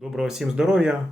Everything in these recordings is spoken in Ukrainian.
Доброго всім здоров'я!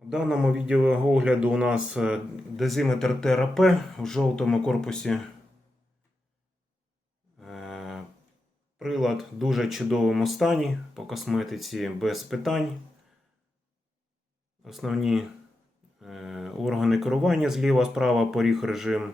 У даному відеоогляду у нас е, дозиметр ТРП в жовтому корпусі. Е, Прилад в дуже чудовому стані по косметиці без питань. Основні е, органи керування зліва справа поріг режим.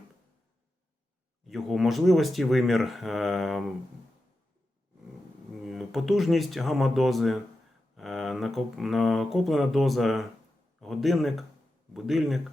Його можливості, вимір, потужність гамма-дози, накоп- накоплена доза, годинник, будильник.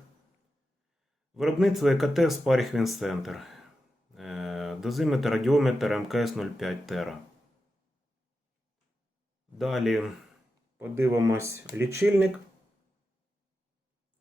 Виробництво ЕКТ Spark Center. Е, Дозиметр, радіометр МКС 05 Тера. Далі подивимось лічильник.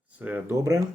Все добре.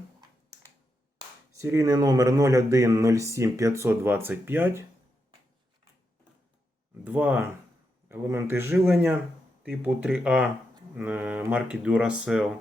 Серійний номер 0107525. Два елементи жилення типу 3А е, марки Duracell.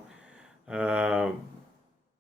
Е,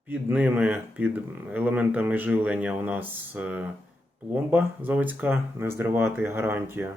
Під ними, під елементами жилення, у нас е, пломба заводська, не зривати гарантія.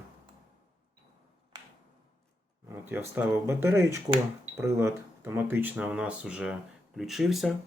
От я вставив батареєчку, прилад автоматично у нас вже включився.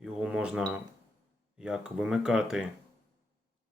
Його можна як вимикати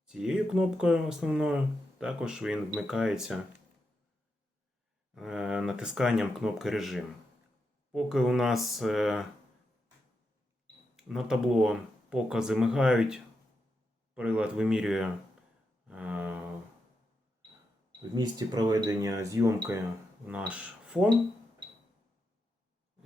цією кнопкою основною, також він вмикається натисканням кнопки режим. Поки у нас е, на табло покази мигають, прилад вимірює е, в місці проведення зйомки наш фон.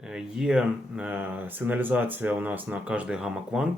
Е, Є е, сигналізація у нас на кожний гамма-квант.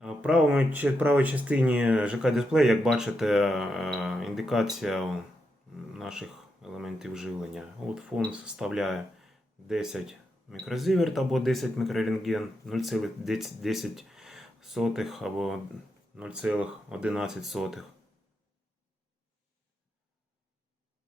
В правому, правій частині ЖК дисплею, як бачите, е, індикація наших елементів живлення. От фон составляє 10 мікрозіверт або 10 мікрорентген, 0,10 сотих або 0,11.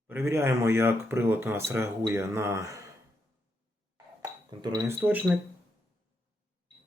Перевіряємо, як прилад у нас реагує на контрольний істочник.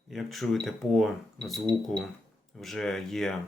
Як чуєте, по звуку вже є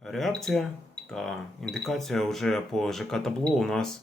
реакція, та індикація вже по ЖК табло у нас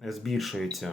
збільшується.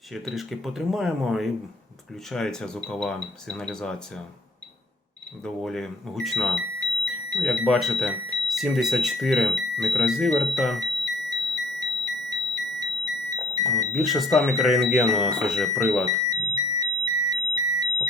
Ще трішки потримаємо і включається звукова сигналізація. Доволі гучна. Ну, як бачите, 74 мікрозіверта. Більше 100 мікрорентген у нас вже прилад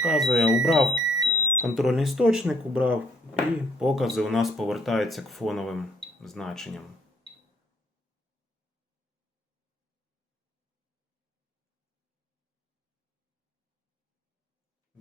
показує. Убрав контрольний істочник, убрав, і покази у нас повертаються к фоновим значенням.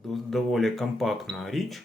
Доволі компактна річ.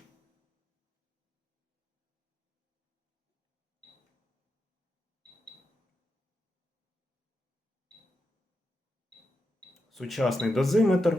Сучасний дозиметр.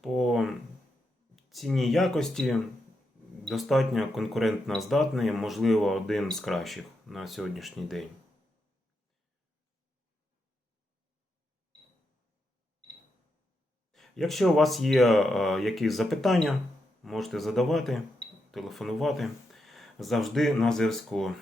По ціні якості достатньо конкурентно здатний, можливо, один з кращих на сьогоднішній день. Якщо у вас є е, якісь запитання, можете задавати, телефонувати. Завжди на зв'язку.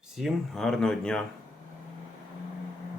Всім гарного дня.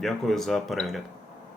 Дякую за перегляд.